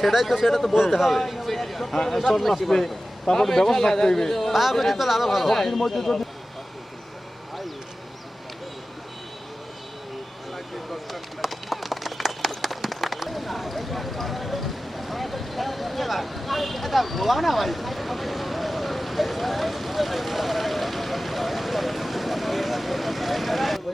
সেটাই তো সেটা তো বলতে হবে তারপর ব্যবস্থা তো আরও ভালো এর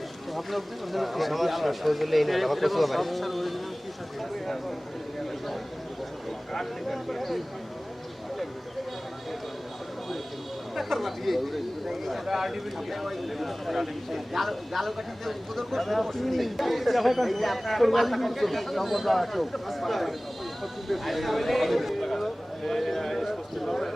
মধ্যে যদি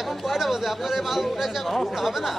এখন কয়টা বাজে? আপনার এই মাল উঠেছে এখন শেষ হবে না?